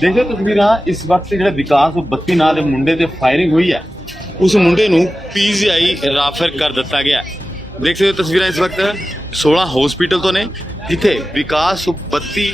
ਦੇਖੋ ਤਸਵੀਰਾਂ, ਇਸ ਵਕਤ ਜਿਹੜਾ ਵਿਕਾਸ ਉਹ 32 ਨਾਂ ਦੇ ਮੁੰਡੇ ਤੇ ਫਾਇਰਿੰਗ ਹੋਈ ਹੈ। ਉਸ ਮੁੰਡੇ ਨੂੰ ਪੀਜੀਆਈ ਰਾਫਰ ਕਰ ਦਿੱਤਾ ਗਿਆ ਦੇਖ ਸਕਦੇ ਹੋ ਤਸਵੀਰਾਂ ਇਸ ਵਕਤ 16 ਹਸਪੀਟਲ ਤੋਂ ਨੇ, ਜਿੱਥੇ ਵਿਕਾਸ 32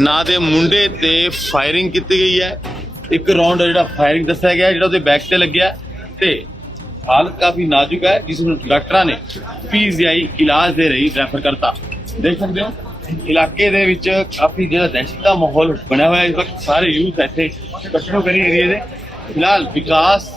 ਨਾਂ ਦੇ ਮੁੰਡੇ ਤੇ ਫਾਇਰਿੰਗ ਕੀਤੀ ਗਈ ਹੈ। ਇੱਕ ਰਾਉਂਡ ਜਿਹੜਾ ਫਾਇਰਿੰਗ ਦੱਸਿਆ ਗਿਆ ਜਿਹੜਾ ਉਹਦੇ ਬੈਕ ਤੇ ਲੱਗਿਆ ਹੈ ਤੇ ਹਾਲਤ ਕਾਫੀ ਨਾਜ਼ੁਕ ਹੈ, ਜਿਸ ਨੂੰ ਡਾਕਟਰਾਂ ਨੇ ਪੀਜੀਆਈ ਇਲਾਜ ਦੇ ਰਹੀ ਰੈਫਰ ਕਰਤਾ। ਦੇਖ ਸਕਦੇ ਹੋ। ਇਲਾਕੇ ਦੇ ਵਿੱਚ ਕਾਫੀ ਜਿਹੜਾ ਦਹਿਸ਼ਤ ਦਾ ਮਾਹੌਲ ਬਣਿਆ ਹੋਇਆ ਇਸ ਵਕਤ ਸਾਰੇ ਯੂਥ ਇੱਥੇ ਇਕੱਠੇ ਕਰੀ ਏਰੀਏ ਦੇ। ਫਿਲਹਾਲ ਵਿਕਾਸ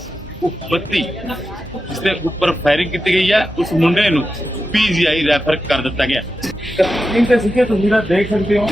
ਉਪਤੀ ਜਿਸ ਦੇ ਉੱਪਰ ਫਾਇਰਿੰਗ ਕੀਤੀ ਗਈ ਹੈ, ਉਸ ਮੁੰਡੇ ਨੂੰ ਪੀਜੀਆਈ ਰੈਫਰ ਕਰ ਦਿੱਤਾ ਗਿਆ। ਕਤਿੰਗ ਤੇ ਸਿੱਕੇ ਤਸਵੀਰਾਂ ਦੇਖ ਸਕਦੇ ਹੋ।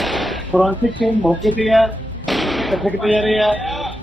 ਫੋਰੈਂਸਿਕ ਟੀਮ ਮੌਕੇ ਤੇ ਹੈ ਇਕੱਠੇ ਕੀਤੇ ਜਾ ਰਹੇ ਆ।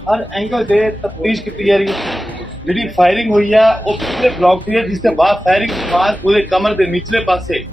ਹਰ ਐਂਗਲ ਤੇ ਤਫਤੀਸ਼ ਕੀਤੀ ਜਾ ਰਹੀ ਹੈ। ਜਿਹੜੀ ਫਾਇਰਿੰਗ ਹੋਈ ਆ, ਉਹ ਪਿਛਲੇ ਬਲੌਕ ਸੀ ਜਿਸ ਤੋਂ ਬਾਅਦ ਫਾਇਰਿੰਗ ਤੋਂ ਬਾਅਦ ਉਹਦੇ ਕਮਰ ਦੇ ਨਿਚਲੇ ਪਾਸੇ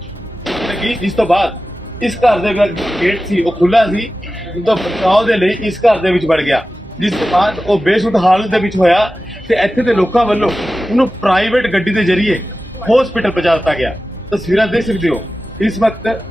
ਲੱਗੀ ਜਿਸ ਤੋਂ ਬਾਅਦ ਇਸ ਘਰ ਦੇ ਜਿਹੜਾ ਗੇਟ ਸੀ, ਉਹ ਖੁੱਲਾ ਸੀ ਉਸ ਬਚਾਅ ਦੇ ਲਈ ਇਸ ਘਰ ਦੇ ਵਿੱਚ ਵੜ ਗਿਆ। ਜਿਸ ਤੋਂ ਬਾਅਦ ਉਹ ਬੇਸੁੱਧ ਹਾਲਤ ਦੇ ਵਿੱਚ ਹੋਇਆ ਤੇ ਇੱਥੇ ਦੇ ਲੋਕਾਂ ਵੱਲੋਂ ਉਹਨੂੰ ਪ੍ਰਾਈਵੇਟ ਗੱਡੀ ਦੇ ਜ਼ਰੀਏ ਹਸਪੀਟਲ ਪਹੁੰਚਾ ਦਿੱਤਾ ਗਿਆ। ਤਸਵੀਰਾਂ ਦੇਖ ਸਕਦੇ ਹੋ। ਇਸ ਵਕਤ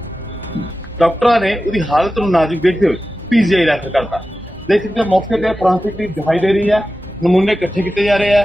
ਡਾਕਟਰਾਂ ਨੇ ਉਹਦੀ ਹਾਲਤ ਨੂੰ ਨਾਜ਼ੁਕ ਦੇਖਦੇ ਹੋਏ ਪੀਜੀਆਈ ਰੈਫਰ ਕਰਤਾ। ਦੇਖ ਸਕਦੇ ਹੋ, ਮੌਕੇ ਤੇ ਫੋਰੈਂਸਿਕ ਟੀਮ ਦਿਖਾਈ ਦੇ ਰਹੀ ਹੈ। ਨਮੂਨੇ ਇਕੱਠੇ ਕੀਤੇ ਜਾ ਰਹੇ ਆ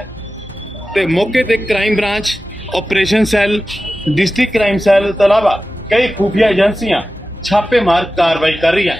ਤੇ ਮੌਕੇ ਤੇ crime branch operation cell district crime cell ਤੋਂ ਇਲਾਵਾ ਕਈ ਖੂਫੀਆ ਏਜੰਸੀਆਂ ਛਾਪੇਮਾਰ ਕਾਰਵਾਈ ਕਰ ਰਹੀਆਂ।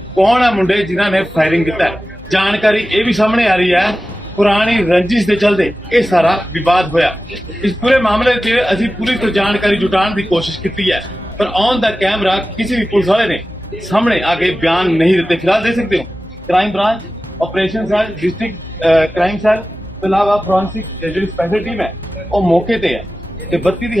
ਕੌਣ ਹੈ ਮੁੰਡੇ ਜਿਨ੍ਹਾਂ ਨੇ ਫਾਇਰਿੰਗ ਕੀਤਾ ਜਾਣਕਾਰੀ ਇਹ ਵੀ ਸਾਹਮਣੇ ਆ ਰਹੀ ਹੈ, ਪੁਰਾਣੀ ਰੰਜਿਸ਼ ਦੇ ਚਲਦੇ ਇਹ ਸਾਰਾ ਵਿਵਾਦ ਹੋਇਆ। ਇਸ ਪੂਰੇ ਮਾਮਲੇ 'ਚ ਅਸੀਂ ਪੁਲਿਸ ਤੋਂ ਜਾਣਕਾਰੀ ਜੁਟਾਉਣ ਦੀ ਕੋਸ਼ਿਸ਼ ਕੀਤੀ ਹੈ, ਪਰ ਔਨ ਦਾ ਕੈਮਰਾ ਕਿਸੇ ਵੀ ਪੁਲਿਸ ਵਾਲੇ ਨੇ ਸਾਹਮਣੇ ਆ ਕੇ ਬਿਆਨ ਨਹੀਂ ਦਿੱਤੇ। ਫਿਲਹਾਲ ਦੇ ਸਕਦੇ ਹੋ crime branch operation cell district crime cell ਤੋਂ ਇਲਾਵਾ ਫੋਰੈਂਸਿਕ ਜਿਹੜੀ ਸਪੈਸ਼ਲ ਟੀਮ ਹੈ, ਉਹ ਮੌਕੇ ਤੇ ਹੈ। ਤੇ ਬੱਤੀ ਦੀ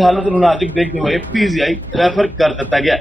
ਹਾਲਤ ਨੂੰ ਨਾਜ਼ੁਕ ਦੇਖਦੇ ਹੋਏ ਪੀਜੀਆਈ ਰੈਫਰ ਕਰ ਦਿੱਤਾ ਗਿਆ।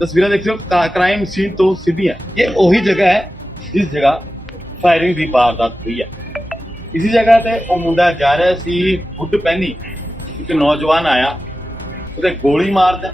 ਤਸਵੀਰਾਂ ਦੇਖ ਸਕਦੇ ਹੋ ਕ੍ਰਾਈਮ ਸੀਨ ਤੋਂ ਸਿੱਧੀਆਂ। ਇਹ ਉਹੀ ਜਗ੍ਹਾ ਹੈ ਜਿਸ ਜਗ੍ਹਾ ਫਾਇਰਿੰਗ ਦੀ ਵਾਰਦਾਤ ਹੋਈ ਹੈ। ਇਸੀ ਜਗ੍ਹਾ ਤੇ ਉਹ ਮੁੰਡਾ ਜਾ ਰਿਹਾ ਸੀ, ਹੁੱਡ ਪਹਿਨੀ, ਇੱਕ ਨੌਜਵਾਨ ਆਇਆ, ਉਹਦੇ ਗੋਲੀ ਮਾਰਦਾ,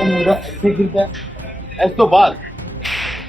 ਉਹ ਮੁੰਡਾ ਇੱਥੇ ਗਿਰਦਾ ਇਸ ਤੋਂ ਬਾਅਦ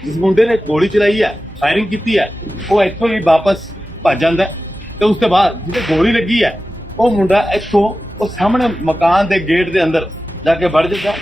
ਜਿਸ ਮੁੰਡੇ ਨੇ ਗੋਲੀ ਚਲਾਈ ਹੈ ਫਾਇਰਿੰਗ ਕੀਤੀ ਹੈ, ਉਹ ਇੱਥੋਂ ਹੀ ਵਾਪਸ ਭੱਜ ਜਾਂਦਾ ਹੈ। ਤੇ ਉਸ ਤੋਂ ਬਾਅਦ ਜਿਹਦੇ ਗੋਲੀ ਲੱਗੀ ਹੈ, ਉਹ ਮੁੰਡਾ ਇੱਥੋਂ ਉਹ ਸਾਹਮਣੇ ਮਕਾਨ ਦੇ ਗੇਟ ਦੇ ਅੰਦਰ ਜਾ ਕੇ ਵੜ ਜਾਂਦਾ।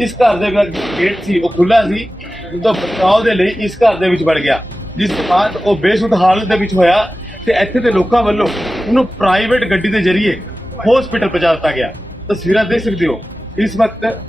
ਇਸ ਘਰ ਦੇ ਜਿਹੜਾ ਗੇਟ ਸੀ, ਉਹ ਖੁੱਲਾ ਸੀ। ਉਹਦਾ ਬਚਾਅ ਦੇ ਲਈ ਇਸ ਘਰ ਦੇ ਵਿੱਚ ਵੜ ਗਿਆ। ਜਿਸ ਤੋਂ ਬਾਅਦ ਉਹ ਬੇਸੁੱਧ ਹਾਲਤ ਦੇ ਵਿੱਚ ਹੋਇਆ ਤੇ ਇੱਥੇ ਦੇ ਲੋਕਾਂ ਵੱਲੋਂ ਉਹਨੂੰ ਪ੍ਰਾਈਵੇਟ ਗੱਡੀ ਦੇ ਜ਼ਰੀਏ ਹਸਪੀਟਲ ਪਹੁੰਚਾ ਦਿੱਤਾ ਗਿਆ। ਤਸਵੀਰਾਂ ਦੇਖ ਸਕਦੇ ਹੋ। ਇਸ ਵਕਤ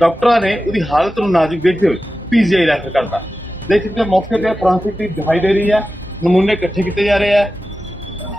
ਡਾਕਟਰਾਂ ਨੇ ਉਹਦੀ ਹਾਲਤ ਨੂੰ ਨਾਜ਼ੁਕ ਦੇਖਦੇ ਹੋਏ ਪੀਜੀਆਈ ਰੈਫਰ ਕਰਤਾ। ਦੇਖ ਸਕਦੇ ਹੋ, ਮੌਕੇ ਤੇ ਫੋਰੈਂਸਿਕ ਟੀਮ ਦਿਖਾਈ ਦੇ ਰਹੀ ਹੈ। ਨਮੂਨੇ ਇਕੱਠੇ ਕੀਤੇ ਜਾ ਰਹੇ ਆ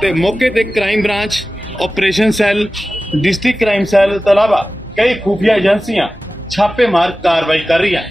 ਤੇ ਮੌਕੇ ਤੇ crime branch operation cell district crime cell ਤੋਂ ਇਲਾਵਾ ਕਈ ਖੂਫੀਆ ਏਜੰਸੀਆਂ ਛਾਪੇਮਾਰ ਕਾਰਵਾਈ ਕਰ ਰਹੀਆਂ।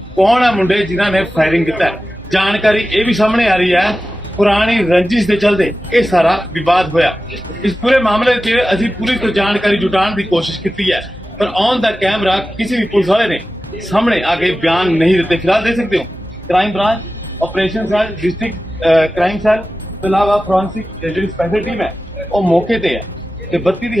ਕੌਣ ਹੈ ਮੁੰਡੇ ਜਿਨ੍ਹਾਂ ਨੇ ਫਾਇਰਿੰਗ ਕੀਤਾ ਜਾਣਕਾਰੀ ਇਹ ਵੀ ਸਾਹਮਣੇ ਆ ਰਹੀ ਹੈ, ਪੁਰਾਣੀ ਰੰਜਿਸ਼ ਦੇ ਚਲਦੇ ਇਹ ਸਾਰਾ ਵਿਵਾਦ ਹੋਇਆ। ਇਸ ਪੂਰੇ ਮਾਮਲੇ 'ਚ ਅਸੀਂ ਪੁਲਿਸ ਤੋਂ ਜਾਣਕਾਰੀ ਜੁਟਾਉਣ ਦੀ ਕੋਸ਼ਿਸ਼ ਕੀਤੀ ਹੈ, ਪਰ ਔਨ ਦਾ ਕੈਮਰਾ ਕਿਸੇ ਵੀ ਪੁਲਿਸ ਵਾਲੇ ਨੇ ਸਾਹਮਣੇ ਆ ਕੇ ਬਿਆਨ ਨਹੀਂ ਦਿੱਤੇ। ਫਿਲਹਾਲ ਦੇ ਸਕਦੇ ਹੋ crime branch operation cell district crime cell ਤੋਂ ਇਲਾਵਾ ਫੋਰੈਂਸਿਕ ਜਿਹੜੀ ਸਪੈਸ਼ਲ ਟੀਮ ਹੈ, ਉਹ ਮੌਕੇ ਤੇ ਹੈ ਤੇ ਬੱਤੀ ਦੀ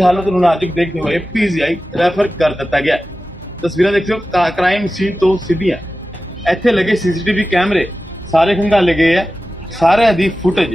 ਹਾਲਤ ਨੂੰ ਨਾਜ਼ੁਕ ਦੇਖਦੇ ਹੋਏ ਪੀਜੀਆਈ ਰੈਫਰ ਕਰ ਦਿੱਤਾ ਗਿਆ ਤਸਵੀਰਾਂ ਦੇਖ ਸਕਦੇ ਹੋ ਕ੍ਰਾਈਮ ਸੀਨ ਤੋਂ ਸਿੱਧੀਆਂ। ਇੱਥੇ ਲੱਗੇ ਸੀਸੀਟੀਵੀ ਕੈਮਰੇ, ਸਾਰੇ ਖੰਗਾਲੇ ਗਏ ਆ ਸਾਰਿਆਂ ਦੀ ਫੁਟੇਜ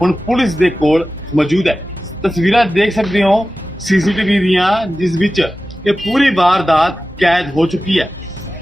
ਹੁਣ ਪੁਲਿਸ ਦੇ ਕੋਲ ਮੌਜੂਦ ਹੈ। ਤਸਵੀਰਾਂ ਦੇਖ ਸਕਦੇ ਹੋ ਸੀਸੀਟੀਵੀ ਦੀਆਂ, ਜਿਸ ਵਿੱਚ ਇਹ ਪੂਰੀ ਵਾਰਦਾਤ ਕੈਦ ਹੋ ਚੁੱਕੀ ਹੈ।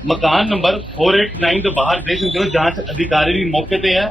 ਮਕਾਨ ਨੰਬਰ 489 ਤੋਂ ਬਾਹਰ ਦੇਖ ਸਕਦੇ ਹੋ ਜਾਂਚ ਅਧਿਕਾਰੀ ਵੀ ਮੌਕੇ ਤੇ ਹੈ।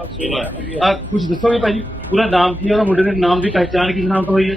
ਆ ਕੁਝ ਦੱਸੋਗੇ ਭਾਜੀ ਪੂਰਾ ਨਾਮ ਕੀ ਹੈ ਉਹਦਾ ਮੁੰਡੇ ਦੇ ਨਾਮ ਦੀ ਪਹਿਚਾਣ ਕਿਸ ਨਾਮ ਤੋਂ ਹੋਈ ਹੈ?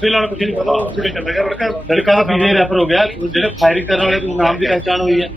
ਫਿਲਹਾਲ ਕੁਝ ਨਹੀਂ ਪਤਾ ਉਹ ਛੁੱਟੀ ਚੱਲ ਰਿਹਾ ਲੜਕਾ। ਲੜਕਾ ਦਾ ਪੀਜੇ ਰੈਫਰ ਹੋ ਗਿਆ ਜਿਹੜੇ ਫਾਇਰਿੰਗ ਕਰਨ ਵਾਲੇ ਕੋਈ ਨਾਮ ਦੀ ਪਹਿਚਾਣ ਹੋਈ ਹੈ।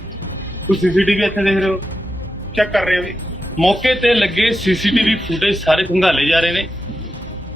ਕੁਝ ਸੀਸੀਟੀਵੀ ਇੱਥੇ ਦੇਖ ਰਹੇ ਹੋ? ਚੈੱਕ ਕਰ ਰਹੇ ਹਾਂ ਵੀ ਮੌਕੇ ਤੇ ਲੱਗੇ ਸੀਸੀਟੀਵੀ ਫੁਟੇਜ ਸਾਰੇ ਖੰਗਾਲੇ ਜਾ ਰਹੇ ਨੇ।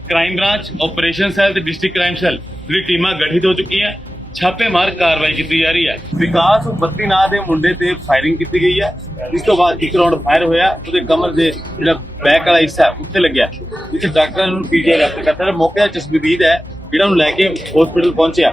ਕ੍ਰਾਈਮ ਬ੍ਰਾਂਚ ਆਪਰੇਸ਼ਨ ਸੈੱਲ ਤੇ ਡਿਸਟ੍ਰਿਕਟ ਕ੍ਰਾਈਮ ਸੈੱਲ ਦੀ ਟੀਮਾਂ ਗਠਿਤ ਹੋ ਚੁੱਕੀਆਂ। ਛਾਪੇਮਾਰ ਕਾਰਵਾਈ ਕੀਤੀ ਜਾ ਰਹੀ ਹੈ। ਵਿਕਾਸ 32 ਨਾਂ ਦੇ ਮੁੰਡੇ ਤੇ ਫਾਇਰਿੰਗ ਕੀਤੀ ਗਈ ਹੈ। ਇਸ ਤੋਂ ਬਾਅਦ ਇੱਕ ਰਾਉਂਡ ਫਾਇਰ ਹੋਇਆ। ਉਹਦੇ ਕਮਰ ਦੇ ਜਿਹੜਾ ਬੈਕ ਵਾਲਾ ਹਿੱਸਾ ਉੱਥੇ ਲੱਗਿਆ। ਜਿੱਥੇ ਡਾਕਟਰਾਂ ਨੂੰ ਪੀਜੀ ਰੈਫਰ ਕਰਤਾ। ਮੌਕੇ ਦਾ ਚਸ਼ਮਦੀਦ ਹੈ ਜਿਹੜਾ ਉਹਨੂੰ ਲੈ ਕੇ ਹਸਪੀਟਲ ਪਹੁੰਚਿਆ।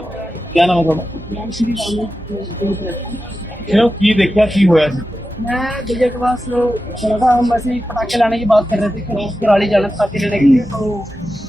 ਕਿਆ ਨਾਮ ਹੈ ਤੁਹਾਡਾ? ਕੀ ਦੇਖਿਆ ਕੀ ਹੋਇਆ ਸੀ? मैं विजय कुमार लो था हम वैसे ही पटाखे लाने की बात कर रहे थे कुराली जाना पटाखे लेने के लिए तो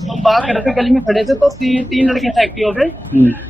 हम बात कर रहे थे गली में खड़े थे तो ती, तीन लड़के थे एक्टिव पे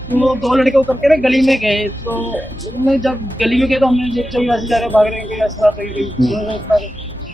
तो वो दो लड़के उतर के ना गली में गए तो उन्होंने जब गली में गए तो हमने जब चौकी वैसे जा रहे भाग रहे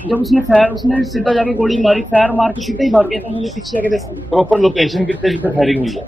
जब उसने फायर उसने सीधा जाके गोली मारी फायर मार के सीधे ही भाग गया तो मुझे पीछे जाके देखा प्रॉपर लोकेशन कितने फायरिंग हुई है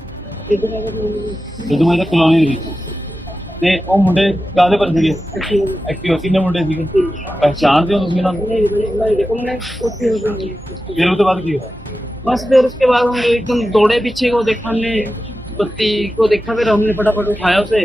कलोनी ਤੇ ਉਹ ਮੁੰਡੇ ਕਾਹਦੇ ਪਰ ਸੀਗੇ ਐਕਟਿਵ ਕਿੰਨੇ ਮੁੰਡੇ ਸੀਗੇ ਪਹਿਚਾਣਦੇ ਹੋ ਤੁਸੀਂ ਉਹਨਾਂ ਨੂੰ नहीं नहीं नहीं देखो मैंने कुछ नहीं ਫਿਰ ਉਹ ਤੋਂ ਬਾਅਦ ਕੀ ਹੋਇਆ बस फिर उसके बाद हम एकदम दौड़े पीछे को देखा हमने बत्ती को देखा फिर हमने फटाफट उठाया उसे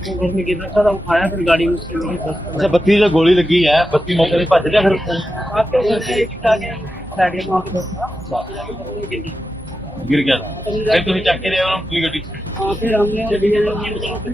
वो घर में गिर रखा था उठाया फिर गाड़ी में उससे लगी बस। ਅੱਛਾ ਬੱਤੀ ਜੋ ਗੋਲੀ ਲੱਗੀ ਹੈ ਬੱਤੀ ਮੌਕੇ ਤੇ ਭੱਜ ਗਿਆ ਫਿਰ ਉੱਥੋਂ? आपके घर में एक आ गया गाड़ी में वहाँ पे बस। ਗਿਰ ਗਿਆ ਫਿਰ ਤੁਸੀਂ ਚੱਕ ਕੇ ਲਿਆ ਉਹਨੂੰ ਆਪਣੀ ਗੱਡੀ 'ਚ। हाँ फिर हमने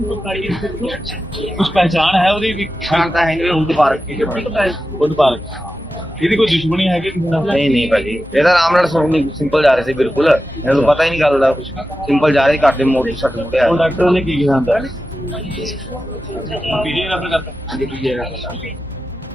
वो गाड़ी में ਕੁਝ ਪਹਿਚਾਣ ਹੈ ਉਹਦੀ ਵੀ ਸ਼ਾਂਤਾ ਹੈ ਨਹੀਂ ਹੁਣ ਪਾਰਕ ਕੀ ਬੁੱਧ ਪਾਰਕ ਇਹਦੀ ਕੋਈ ਦੁਸ਼ਮਣੀ ਹੈਗੀ ਕਿਸੇ ਨਾਲ ਨਹੀਂ ਨਹੀਂ ਭਾਜੀ ਇਹ ਤਾਂ ਆਰਾਮ ਨਾਲ ਸੁਣੀ ਸਿੰਪਲ ਜਾ ਰਹੇ ਸੀ ਬਿਲਕੁਲ ਇਹਨਾਂ ਨੂੰ ਪਤਾ ਹੀ ਨਹੀਂ ਗੱਲ ਦਾ ਕੁਝ ਸਿੰਪਲ ਜਾ ਰਹੇ ਸੀ, ਘੱਟ ਦੇ ਮੋਟਰ ਸੱਟ ਮੁੜਿਆ ਉਹ ਡਾਕਟਰ ਨੇ ਕੀ ਕਿਹਾ ਹੁੰਦਾ ਪੀਜੀ ਰੈਫਰ ਕਰਤਾ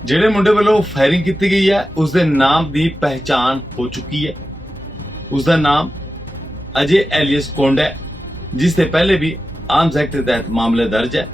ਜਿਹੜੇ ਮੁੰਡੇ ਵੱਲੋਂ ਫਾਇਰਿੰਗ ਕੀਤੀ ਗਈ ਹੈ ਉਸ ਦੇ ਨਾਮ ਦੀ ਪਹਿਚਾਣ ਹੋ ਚੁੱਕੀ ਹੈ ਉਸ ਦਾ ਨਾਮ ਅਜੇ ਐਲੀਅਸ ਕੋਂਡ ਹੈ, ਜਿਸ ਤੇ ਪਹਿਲੇ ਵੀ ਆਰਮਸ ਐਕਟ ਦੇ ਤਹਿਤ ਮਾਮਲੇ ਦਰਜ ਹੈ।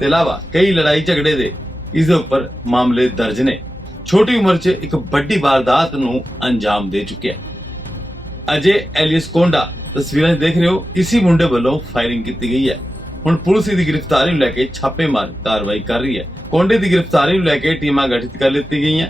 ਤੇ ਇਲਾਵਾ ਕਈ ਲੜਾਈ ਝਗੜੇ ਦੇ ਇਸ ਦੇ ਉੱਪਰ ਮਾਮਲੇ ਦਰਜ ਨੇ। ਛੋਟੀ ਉਮਰ 'ਚ ਇੱਕ ਵੱਡੀ ਵਾਰਦਾਤ ਨੂੰ ਅੰਜਾਮ ਦੇ ਚੁੱਕਿਆ ਅਜੇ ਐਲੀਅਸ ਕੋਂਡਾ ਤਸਵੀਰਾਂ 'ਚ ਦੇਖ ਰਹੇ ਹੋ, ਇਸੀ ਮੁੰਡੇ ਵੱਲੋਂ ਫਾਇਰਿੰਗ ਕੀਤੀ ਗਈ ਹੈ। ਹੁਣ ਪੁਲਿਸ ਇਹਦੀ ਗ੍ਰਿਫਤਾਰੀ ਨੂੰ ਲੈ ਕੇ ਛਾਪੇਮਾਰ ਕਾਰਵਾਈ ਕਰ ਰਹੀ ਹੈ। ਕੋਂਡੇ ਦੀ ਗ੍ਰਿਫਤਾਰੀ ਨੂੰ ਲੈ ਕੇ ਟੀਮਾਂ ਗਠਿਤ ਕਰ ਲਿੱਤੀ ਗਈਆਂ।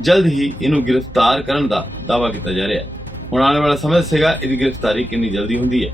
ਜਲਦ ਹੀ ਇਹਨੂੰ ਗ੍ਰਿਫਤਾਰ ਕਰਨ ਦਾ ਦਾਅਵਾ ਕੀਤਾ ਜਾ ਰਿਹਾ ਹੈ। ਹੁਣ ਆਉਣ ਵਾਲਾ ਸਮੇਂ ਦੱਸੇਗਾ ਇਹਦੀ ਗ੍ਰਿਫਤਾਰੀ ਕਿੰਨੀ ਜਲਦੀ ਹੁੰਦੀ ਹੈ।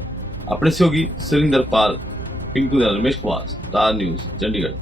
ਆਪਣੇ ਸਹਿਯੋਗੀ ਸੁਰਿੰਦਰਪਾਲ ਪਿੰਕੂ ਦਾ ਰਮੇਸ਼ ਕੁਮਾਰ, ਸਟਾਰ ਨਿਊਜ਼, ਚੰਡੀਗੜ੍ਹ।